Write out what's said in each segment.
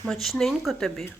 Смачненько тобі.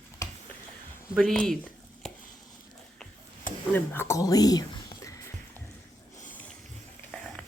Блід. Нема коли.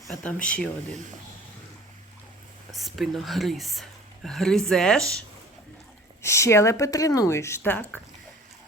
А там ще один. Спиногриз. Гризеш? Щелепи тренуєш, так?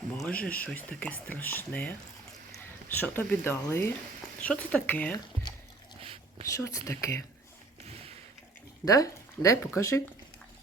Боже, щось таке страшне. Що тобі дали? Що це таке? Що це таке? Да? Дай покажи.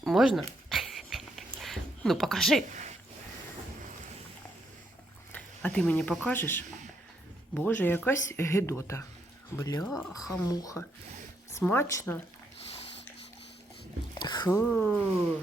Можна? Ну, покажи. А ти мені покажеш? Боже, якась гедота. Бляха-муха. Смачно. Фу.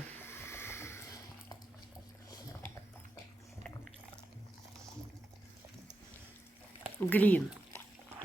Глин,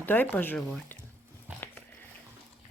дай пожевать.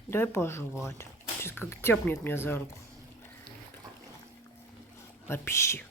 Дай пожевать. Сейчас как тяпнет меня за руку. Лапищи.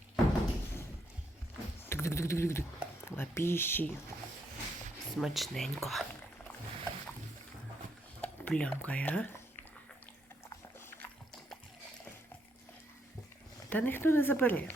Тик-тик-тик-тик-тик. Лапищи. Смачненько. Плямкає, а? Та ніхто не забере.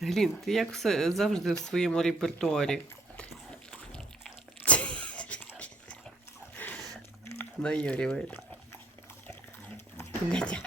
Глін, ти як все завжди в своєму репертуарі. Наёривает. Глядя.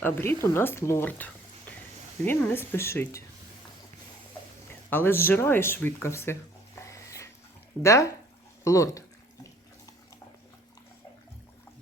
А брід у нас лорд. Він не спішить. Але зжирає швидко все. Да, лорд?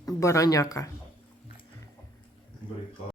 Бараняка.